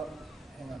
Oh, hang on.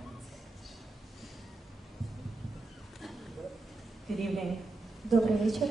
Good evening. Добрый вечер.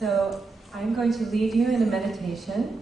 So, I'm going to lead you in a meditation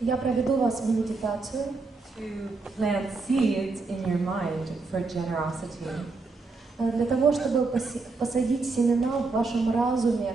Я проведу вас в медитацию, to plant seeds in your mind for generosity. э, для того, чтобы поси- посадить семена в вашем разуме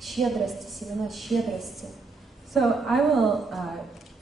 щедрости, семена щедрости. So, I will uh,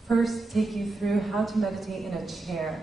first take you through how to meditate in a chair.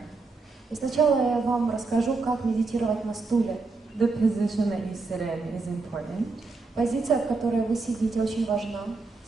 И сначала я вам расскажу, как медитировать на стуле. The position that you sit in is important. Позиция, в которой вы сидите, очень важна.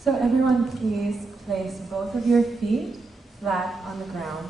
So, everyone, please place both of your feet flat on the ground.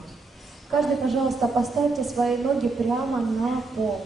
Каждый, пожалуйста, поставьте свои ноги прямо на пол.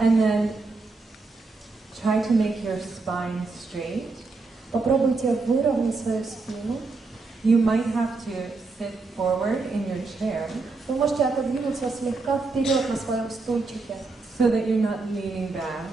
And then try to make your spine straight. Попробуйте выровнять свою спину. You might have to sit forward in your chair Вы можете отодвинуться слегка вперед на своем стульчике. so that you're not leaning back.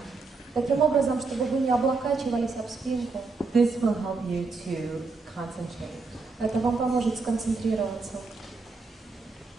Таким образом, чтобы вы не облокачивались об спинку. This will help you to concentrate. Это вам поможет сконцентрироваться.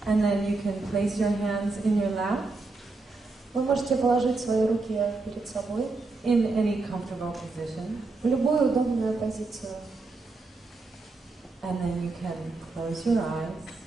And then you can place your hands in your lap Вы можете положить свои руки перед собой in any comfortable position. в любую удобную позицию. And then you can close your eyes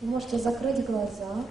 Вы можете закрыть глаза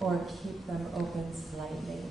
or keep them open slightly.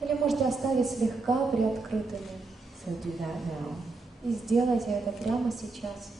или можете оставить слегка приоткрытыми. So do that now. И сделайте это прямо сейчас.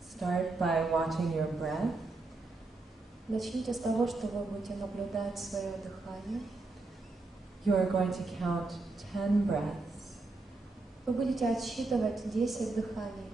Start by watching your breath. Начните с того, что вы будете наблюдать свое дыхание. You are going to count 10 breaths. Вы будете отсчитывать 10 дыханий.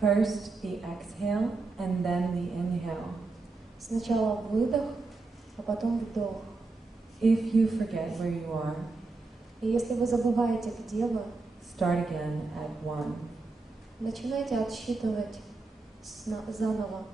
First the exhale and then the inhale. Сначала выдох, а потом вдох. If you forget where you are, И если вы забываете, где вы, start again at 1. начинайте отсчитывать заново.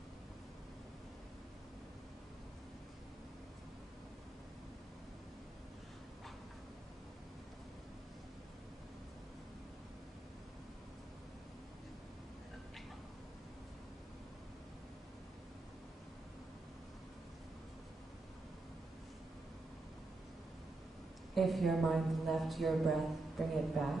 If your mind left your breath, bring it back.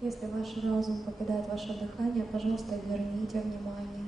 Если ваш разум покидает ваше дыхание, пожалуйста, верните внимание.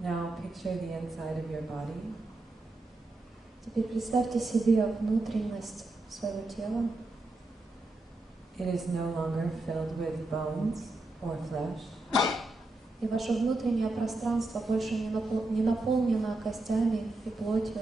Now picture the inside of your body. Теперь представьте себе внутренность своего тела. It is no longer filled with bones or flesh. И ваше внутреннее пространство больше не напол- не наполнено костями и плотью.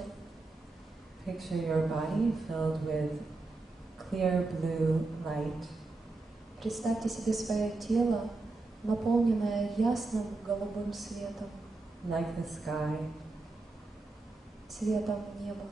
Picture your body filled with clear blue light. Представьте себе свое тело, наполненное ясным голубым светом, like the sky. цветом неба.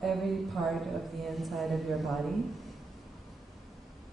Every part of the inside of your body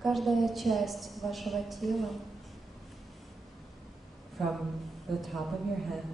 Каждая часть вашего тела, from the top of your head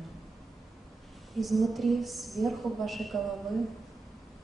изнутри, сверху вашей головы,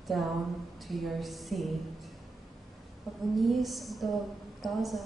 down to your seat, вниз до таза,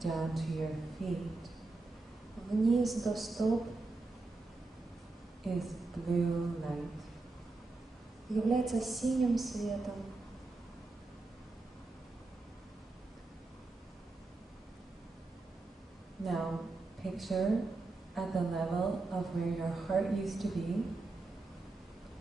down to your feet вниз до стоп, is blue light. является синим светом. Now picture at the level of where your heart used to be,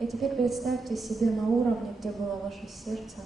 И теперь представьте себе на уровне, где было ваше сердце,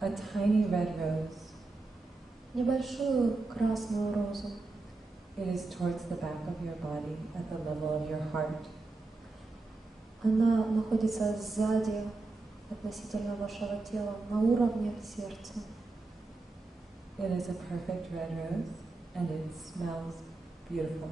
a tiny red rose. небольшую красную розу. It is towards the back of your body at the level of your heart. Она находится сзади относительно вашего тела, на уровне сердца. It is a perfect red rose and it smells beautiful.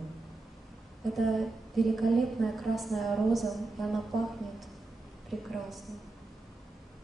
Это великолепная красная роза, и она пахнет прекрасно.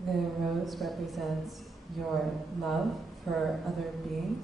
The rose represents your love for other beings,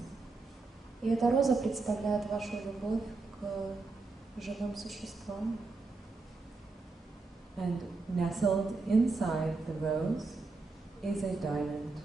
И эта роза представляет вашу любовь к живым существам. and nestled inside the rose is a diamond.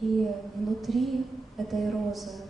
И внутри этой розы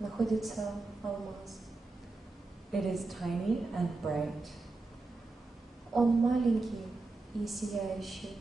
находится алмаз. It is tiny and bright. Он маленький и сияющий.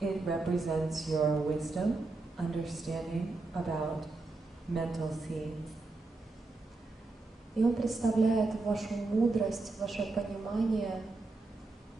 It represents your wisdom, understanding about mental seeds. И он представляет вашу мудрость, ваше понимание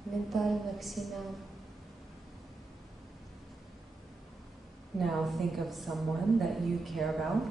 ментальных семян. Now think of someone that you care about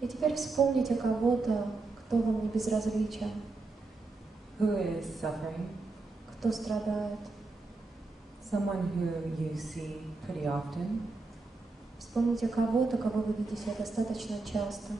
И теперь вспомните кого-то, кто вам не безразличен, who is suffering, кто страдает. someone who you see pretty often, Вспомните кого-то, кого вы видите достаточно часто.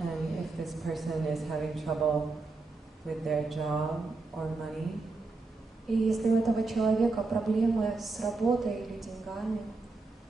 and if this person is having trouble with their job or money, И если у этого человека проблемы с работой или деньгами,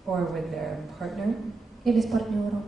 or with their partner, или с партнером,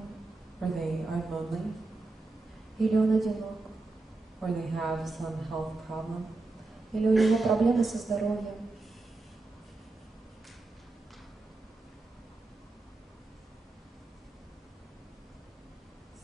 or they are lonely, или он одинок, or they have some health problem, или у него проблемы со здоровьем,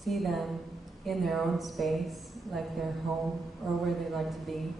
see them in their own space, like their home or where they like to be,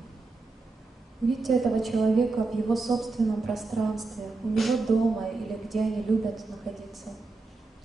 Видите этого человека в его собственном пространстве, у него дома или где они любят находиться.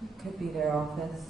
it could be their office,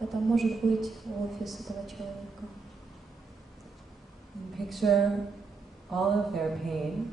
Это может быть офис этого человека. and picture all of their pain,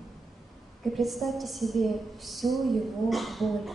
И представьте себе всю его боль,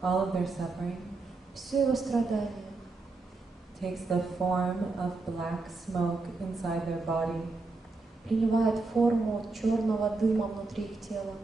all of their suffering, все его страдания. Takes the form of black smoke inside their body, принимает форму черного дыма внутри их тела.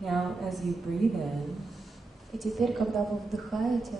Now, as you breathe in, И теперь, когда вы вдыхаете,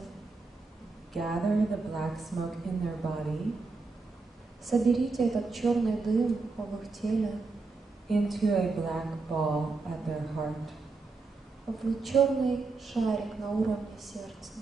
gather the black smoke in their body соберите этот черный дым в их теле into a black ball at their heart. в черный шарик на уровне сердца.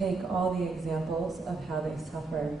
Take all the examples of how they suffer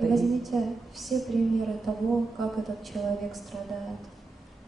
И возьмите все примеры того, как этот человек страдает.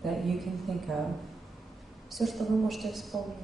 that you can think of Все, что вы можете вспомнить.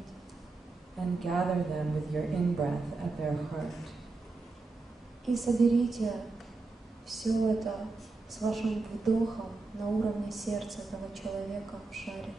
and gather them with your in breath at their heart. И соберите все это с вашим вдохом на уровне сердца этого человека в шарик.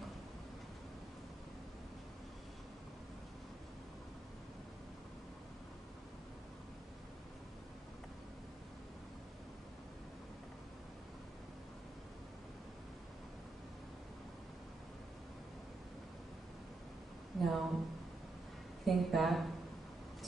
Now, think back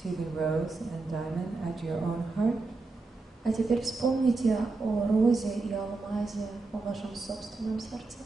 to the rose and diamond at your own heart А теперь вспомните о розе и алмазе в вашем собственном сердце.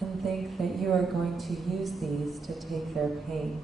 and think that you are going to use these to take their pain.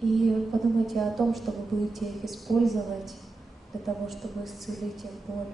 И подумайте о том, что вы будете их использовать для того, чтобы исцелить их боль.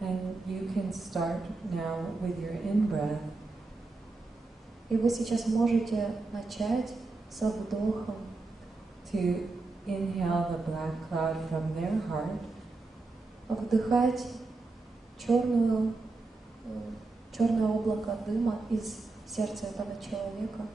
And you can start now with your in breath И вы сейчас можете начать со вдохом, to inhale the black cloud from their heart вдыхать черную, э, черное облако дыма из сердца этого человека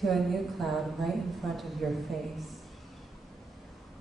to a new cloud right in front of your face.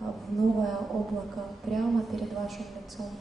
а в новое облако прямо перед вашим лицом.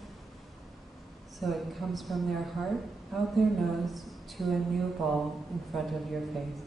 So it comes from their heart out their nose to a new ball in front of your face.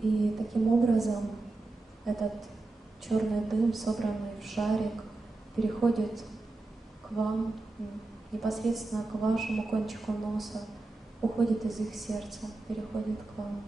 И таким образом этот черный дым, собранный в шарик, переходит к вам, непосредственно к вашему кончику носа, уходит из их сердца, переходит к вам.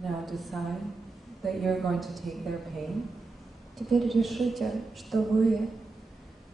Now decide that you're going to take their pain Теперь решите, что вы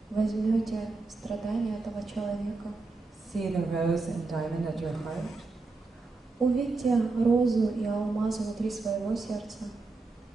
возьмете страдания этого человека. See the rose and diamond at your heart. Увидьте розу и алмаз внутри своего сердца.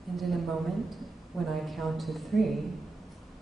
And in a moment, when I count to three,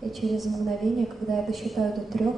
И через мгновение, когда я досчитаю до трех,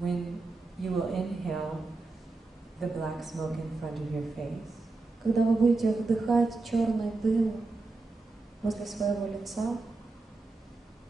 when you will inhale the black smoke in front of your face, когда вы будете вдыхать черный дым возле своего лица,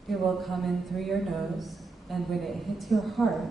it will come in through your nose, and when it hits your heart,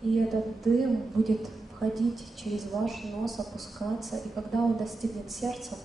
и этот дым будет входить через ваш нос, опускаться, и когда он достигнет сердца,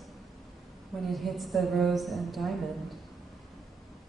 when it hits the rose and diamond,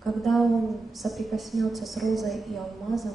когда он соприкоснется с розой и алмазом,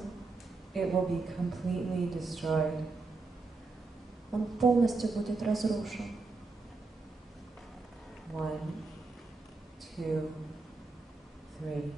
it will be completely destroyed. Он полностью будет разрушен. One, two, three.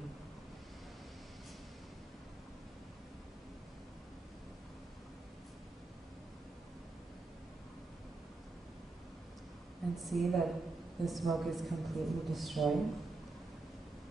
And see that the smoke is completely destroyed.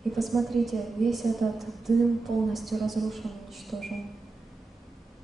И посмотрите, весь этот дым полностью разрушен, уничтожен.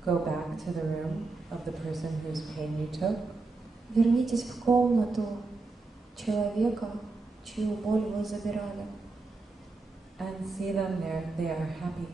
Go back to the room of the person whose pain you took. Вернитесь в комнату человека, чью боль вы забирали, and see them there. They are happy.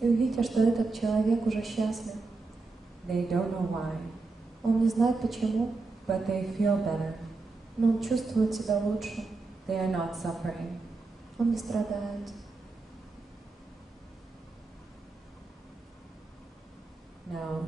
и увидите, что этот человек уже счастлив. They don't know why, Он не знает почему, but they feel better. но он чувствует себя лучше. They are not suffering. Он не страдает. Now,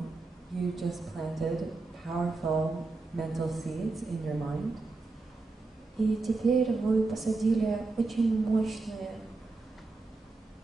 you just planted powerful mental seeds in your mind, И теперь вы посадили очень мощные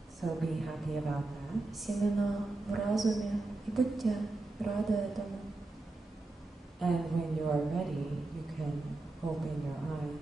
so be happy about that. семена в разуме и будьте рады этому. And when you are ready, you can open your eyes.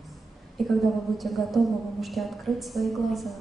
И когда вы будете готовы, вы можете открыть свои глаза.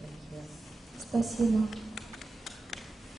Thank you. Спасибо.